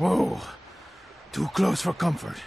Whoa. Too close for comfort.